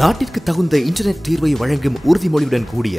நாட்டிற்கு தகுந்த இன்டர்நெட் தீர்வை வழங்கும் உறுதிமொழியுடன் கூடிய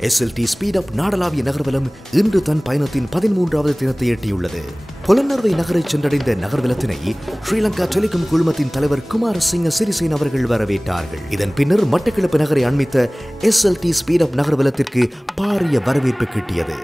எஸ்எல்டி ஸ்பீட் அப் நாடளாவிய நகர்வலம் இன்று தன் பயணத்தின் பதிமூன்றாவது தினத்தை எட்டியுள்ளது. புலனர்வை நகரை சென்றடைந்த நகர்வலத்தினை ஸ்ரீலங்கா டெலிகாம் குழுமத்தின் தலைவர் குமார சிங்க சிறிசேன அவர்கள் வரவேற்றார்கள். இதன் பின்னர் மட்டக்களப்பு நகரை அண்மித்த எஸ்எல்டி ஸ்பீட் அப் நகர்வலத்திற்கு பாரிய வரவேற்பு கிட்டியது.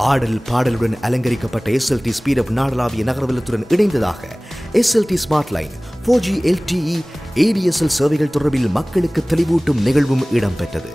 ஆடல் பாடலுடன் அலங்கரிக்கப்பட்ட எஸ்எல்டி ஸ்பீடப் அப் நாடளாவிய நகரவலத்துடன் இணைந்ததாக SLT smart line four G LTE ADSL சேவைகள் தொடர்பில் மக்களுக்கு தெளிவூட்டும் நிகழ்வும் இடம்பெற்றது.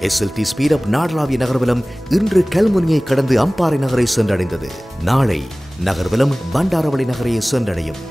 எஸ்எல்டி ஸ்பீடப் அப் நாடளாவிய நகர்வலம் இன்று கல்முனியை கடந்து அம்பாறை நகரை சென்றடைந்தது. நாளை நகர்வலம் பண்டாரவளை நகரையை சென்றடையும்.